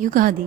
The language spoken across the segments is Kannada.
ಯುಗಾದಿ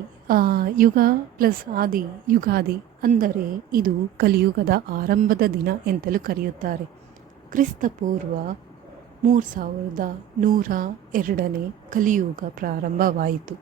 ಯುಗ ಪ್ಲಸ್ ಆದಿ, ಯುಗಾದಿ ಅಂದರೆ ಇದು ಕಲಿಯುಗದ ಆರಂಭದ ದಿನ ಎಂತಲೂ ಕರೆಯುತ್ತಾರೆ. ಕ್ರಿಸ್ತ ಪೂರ್ವ ಮೂರು ಸಾವಿರದ ನೂರ ಎರಡನೇ ಕಲಿಯುಗ ಪ್ರಾರಂಭವಾಯಿತು.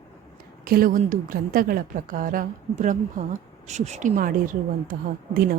ಕೆಲವೊಂದು ಗ್ರಂಥಗಳ ಪ್ರಕಾರ ಬ್ರಹ್ಮ ಸೃಷ್ಟಿ ಮಾಡಿರುವಂತಹ ದಿನ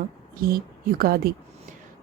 ಈ ಯುಗಾದಿ.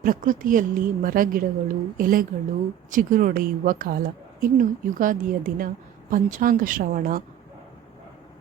ಪ್ರಕೃತಿಯಲ್ಲಿ ಮರಗಿಡಗಳು, ಎಲೆಗಳು ಚಿಗುರೊಡೆಯುವ ಕಾಲ. ಇನ್ನು ಯುಗಾದಿಯ ದಿನ ಪಂಚಾಂಗ ಶ್ರವಣ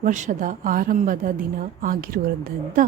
ವರ್ಷದ ಆರಂಭದ ದಿನ ಆಗಿರುವುದರಿಂದ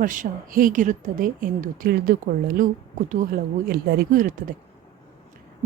ವರ್ಷ ಹೇಗಿರುತ್ತದೆ ಎಂದು ತಿಳಿದುಕೊಳ್ಳಲು ಕುತೂಹಲವು ಎಲ್ಲರಿಗೂ ಇರುತ್ತದೆ.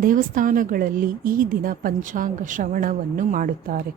ದೇವಸ್ಥಾನಗಳಲ್ಲಿ ಈ ದಿನ ಪಂಚಾಂಗ ಶ್ರವಣವನ್ನು ಮಾಡುತ್ತಾರೆ.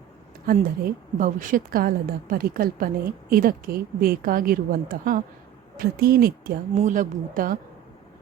ಅಂದರೆ ಭವಿಷ್ಯತ್ ಕಾಲದ ಪರಿಕಲ್ಪನೆ ಇದಕ್ಕೆ ಬೇಕಾಗಿರುವಂತಹ ಪ್ರತಿನಿತ್ಯ ಮೂಲಭೂತ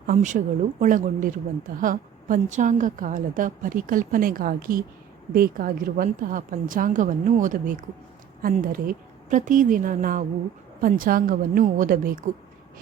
ಅಂಶಗಳು ಒಳಗೊಂಡಿರುವಂತಹ ಪಂಚಾಂಗ ಕಾಲದ ಪರಿಕಲ್ಪನೆಗಾಗಿ ಬೇಕಾಗಿರುವಂತಹ ಪಂಚಾಂಗವನ್ನು ಓದಬೇಕು. ಅಂದರೆ ಪ್ರತಿದಿನ ನಾವು ಪಂಚಾಂಗವನ್ನು ಓದಬೇಕು.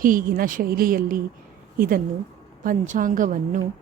ಈಗಿನ ಶೈಲಿಯಲ್ಲಿ ಇದನ್ನು ಪಂಚಾಂಗವನ್ನು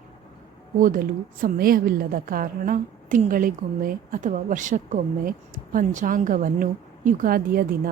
ಓದಲು ಸಮಯವಿಲ್ಲದ ಕಾರಣ ತಿಂಗಳಿಗೊಮ್ಮೆ ಅಥವಾ ವರ್ಷಕ್ಕೊಮ್ಮೆ ಪಂಚಾಂಗವನ್ನು ಯುಗಾದಿಯ ದಿನ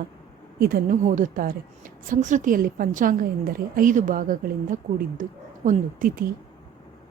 ಇದನ್ನು ಓದುತ್ತಾರೆ. ಸಂಸ್ಕೃತಿಯಲ್ಲಿ ಪಂಚಾಂಗ ಎಂದರೆ ಐದು ಭಾಗಗಳಿಂದ ಕೂಡಿದ್ದು. ಒಂದು ತಿಥಿ,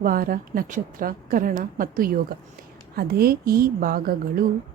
ವಾರ, ನಕ್ಷತ್ರ, ಕರಣ ಮತ್ತು ಯೋಗ. ಅದೇ ಈ ಭಾಗಗಳು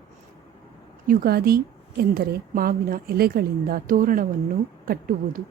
ಯುಗಾದಿ ಎಂದರೆ ಮಾವಿನ ಎಲೆಗಳಿಂದ ತೋರಣವನ್ನು ಕಟ್ಟುವುದು.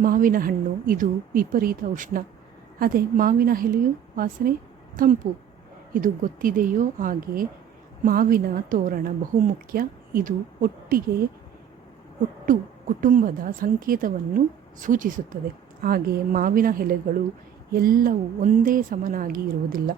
ಮಾವಿನ ಹಣ್ಣು, ಇದು ವಿಪರೀತ ಉಷ್ಣ. ಅದೇ ಮಾವಿನ ಎಲೆಯು ವಾಸನೆ? ತಂಪು. ಇದು ಗೊತ್ತಿದೆಯೋ ಹಾಗೆ ಮಾವಿನ ತೋರಣ ಬಹುಮುಖ್ಯ ಇದು ಒಟ್ಟಿಗೆ ಒಟ್ಟು ಕುಟುಂಬದ ಸಂಕೇತವನ್ನು ಸೂಚಿಸುತ್ತದೆ. ಹಾಗೆ ಮಾವಿನ ಎಲೆಗಳು ಎಲ್ಲವೂ ಒಂದೇ ಸಮನಾಗಿ ಇರುವುದಿಲ್ಲ.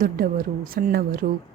ದೊಡ್ಡವರು, ಸಣ್ಣವರು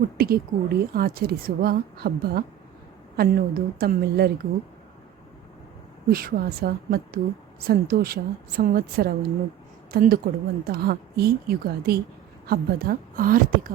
ಒಟ್ಟಿಗೆ ಕೂಡಿ ಆಚರಿಸುವ ಹಬ್ಬ ಅನ್ನೋದು ತಮ್ಮೆಲ್ಲರಿಗೂ ವಿಶ್ವಾಸ ಮತ್ತು ಸಂತೋಷ ಸಂವತ್ಸರವನ್ನು ತಂದುಕೊಡುವಂತಹ ಈ ಯುಗಾದಿ ಹಬ್ಬದ ಆರ್ಥಿಕ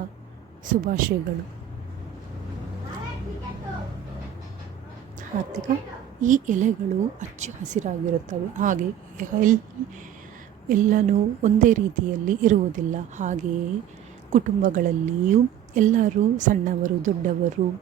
ಶುಭಾಶಯಗಳು. ಆರ್ಥಿಕ ಈ ಎಲೆಗಳು ಹಚ್ಚ ಹಸಿರಾಗಿರುತ್ತವೆ. ಹಾಗೆ ಎಲ್, ಎಲ್ಲನೂ ಒಂದೇ ರೀತಿಯಲ್ಲಿ ಇರುವುದಿಲ್ಲ. ಹಾಗೆಯೇ ಕುಟುಂಬಗಳಲ್ಲಿಯೂ ಎಲ್ಲರೂ ಸಣ್ಣವರು, ದೊಡ್ಡವರು,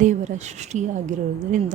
ದೇವರ ಸೃಷ್ಟಿಯಾಗಿರುವುದರಿಂದ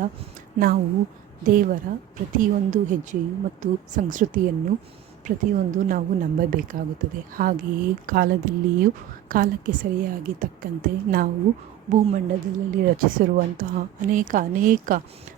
ನಾವು ದೇವರ ಪ್ರತಿಯೊಂದು ಹೆಜ್ಜೆಯು ಮತ್ತು ಸಂಸ್ಕೃತಿಯನ್ನು ಪ್ರತಿಯೊಂದು ನಾವು ನಂಬಬೇಕಾಗುತ್ತದೆ. ಹಾಗೆಯೇ ಕಾಲದಲ್ಲಿಯೂ ಕಾಲಕ್ಕೆ ಸರಿಯಾಗಿ ತಕ್ಕಂತೆ ನಾವು ಭೂಮಂಡಲದಲ್ಲಿ ರಚಿಸಿರುವಂತಹ ಅನೇಕ ಅನೇಕ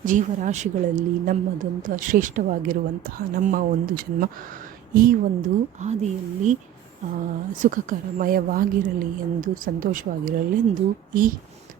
ಜೀವರಾಶಿಗಳಲ್ಲಿ ನಮ್ಮದೊಂದು ಶ್ರೇಷ್ಠವಾಗಿರುವಂತಹ ನಮ್ಮ ಒಂದು ಜನ್ಮ. ಈ ಒಂದು ಹಾದಿಯಲ್ಲಿ ಸುಖಕರಮಯವಾಗಿರಲಿ ಎಂದು ಸಂತೋಷವಾಗಿರಲೆಂದು ಈ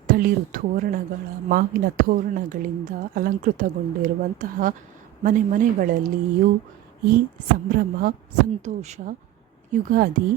ತಳಿರು ತೋರಣಗಳ, ಮಾವಿನ ತೋರಣಗಳಿಂದ ಅಲಂಕೃತಗೊಂಡಿರುವಂತಹ ಮನೆ ಮನೆಗಳಲ್ಲಿಯೂ ಈ ಸಂಭ್ರಮ, ಸಂತೋಷ, ಯುಗಾದಿ,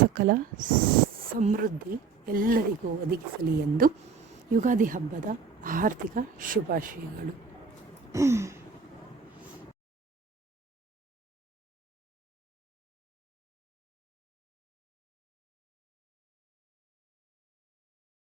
ಸಕಲ ಸಮೃದ್ಧಿ ಎಲ್ಲರಿಗೂ ಒದಗಿಸಲಿ ಎಂದು ಯುಗಾದಿ ಹಬ್ಬದ ಆರ್ಥಿಕ ಶುಭಾಶಯಗಳು.